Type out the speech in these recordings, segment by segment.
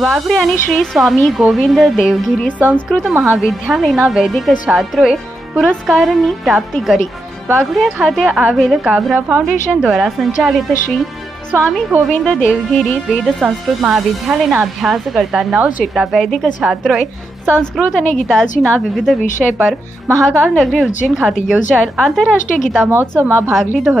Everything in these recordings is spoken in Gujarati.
વાઘડિયાની શ્રી સ્વામી ગોવિંદ દેવગીરી સંસ્કૃત મહાવિદ્યાલયના વૈદિક છાત્રોએ પુરસ્કારની પ્રાપ્તિ કરી. વાઘડિયા ખાતે આવેલ કાભરા ફાઉન્ડેશન દ્વારા સંચાલિત શ્રી સ્વામી ગોવિંદ દેવગીરી વેદ સંસ્કૃત મહાવિદ્યાલયના અભ્યાસ કરતા નવ જેટલા વૈદિક છાત્રોએ સંસ્કૃત અને ગીતાજીના વિવિધ વિષય પર મહાકાલ નગરી ઉજ્જૈન ખાતે યોજાયેલ આંતરરાષ્ટ્રીય ગીતા મહોત્સવમાં ભાગ લીધો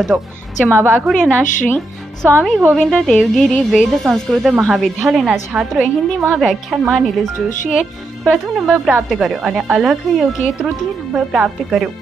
હતો, જેમાં વાઘોડિયાના શ્રી સ્વામી ગોવિંદ દેવગીરી વેદ સંસ્કૃત મહાવિદ્યાલયના છાત્રોએ હિન્દીમાં વ્યાખ્યાનમાં નિલેશ જોશીએ પ્રથમ નંબર પ્રાપ્ત કર્યો અને અલખ યોગીએ તૃતીય નંબર પ્રાપ્ત કર્યો.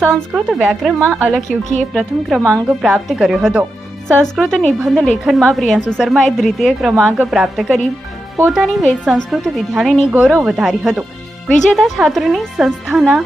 સંસ્કૃત વ્યાકરણમાં અલખ યોગીએ પ્રથમ ક્રમાંક પ્રાપ્ત કર્યો હતો. સંસ્કૃત નિબંધ લેખનમાં પ્રિયાંશુ શર્માએ દ્વિતીય ક્રમાંક પ્રાપ્ત કરી પોતાની વેદ સંસ્કૃત વિદ્યાલયની ગૌરવ વધારી હતું. વિજેતા છાત્રોની સંસ્થાના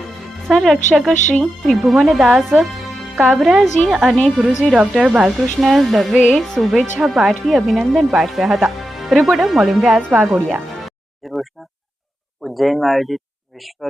સંરક્ષક શ્રી ત્રિભુવનદાસ કાબરાજી અને ગુરુજી ડોક્ટર બાલકૃષ્ણ દવે શુભેચ્છા પાઠવી અભિનંદન પાઠવ્યા હતા. રિપોર્ટર મોલિમ વ્યાસ વાઘોડિયા. કૃષ્ણ. ઉજ્જૈનમાં આયોજિત વિશ્વ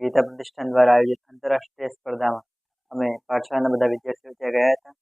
ગીતા પ્રતિષ્ઠાન દ્વારા આયોજિત આંતરરાષ્ટ્રીય સ્પર્ધામાં અમે પાઠશાળાના બધા વિદ્યાર્થીઓ ત્યાં ગયા હતા.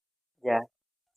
જ્યાં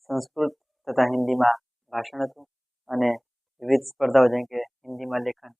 સંસ્કૃત તથા હિન્દીમાં ભાષણ હતું અને વિવિધ સ્પર્ધાઓ જેમ કે હિન્દીમાં લેખન,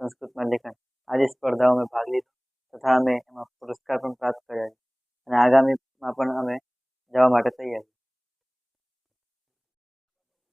સંસ્કૃતમાં લેખન આદિ સ્પર્ધાઓમાં ભાગ લીધો તથા અમે એમાં પુરસ્કાર પણ પ્રાપ્ત કર્યા છે. અને આગામીમાં પણ અમે જવા માટે તૈયાર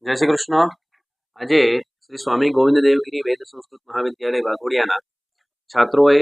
જય શ્રી કૃષ્ણ. આજે શ્રી સ્વામી ગોવિંદ દેવગીરી વેદ સંસ્કૃત મહાવિદ્યાલય વાઘોડિયાના છાત્રોએ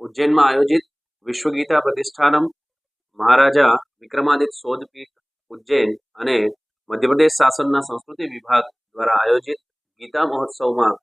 ઉજ્જૈનમાં આયોજિત વિશ્વગીતા પ્રતિષ્ઠાનમ મહારાજા વિક્રમાદિત્ય શોધપીઠ ઉજ્જૈન અને મધ્યપ્રદેશ શાસનના સંસ્કૃતિ વિભાગ દ્વારા આયોજિત ગીતા મહોત્સવમાં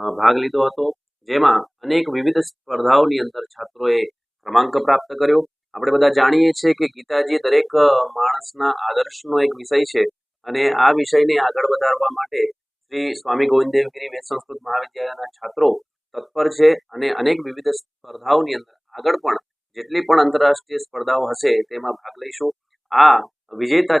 ભાગ લીધો હતો. જેમાં અનેક વિવિધ સ્પર્ધાઓની અંદર છાત્રોએ ક્રમાંક પ્રાપ્ત કર્યો. આપણે બધા જાણીએ છીએ કે ગીતાજી દરેક માણસના આદર્શનો એક વિષય છે અને આ વિષયને આગળ વધારવા માટે શ્રી સ્વામી ગોવિંદદેવગીરી વેદ સંસ્કૃત મહાવિદ્યાલયના છાત્રો તત્પર છે અને અનેક વિવિધ સ્પર્ધાઓની અંદર આગળ પણ જેટલી પણ આંતરરાષ્ટ્રીય સ્પર્ધાઓ હશે તેમાં ભાગ લઈશું. આ વિજેતા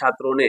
છાત્રોને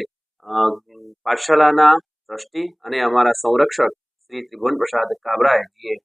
પાઠશાળાના ટ્રસ્ટી અને અમારા સંરક્ષક શ્રી ત્રિભુવન પ્રસાદ કાબરાએ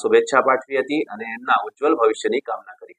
શુભેચ્છા પાઠવી હતી અને એમના ઉજ્જવલ ભવિષ્યની કામના કરી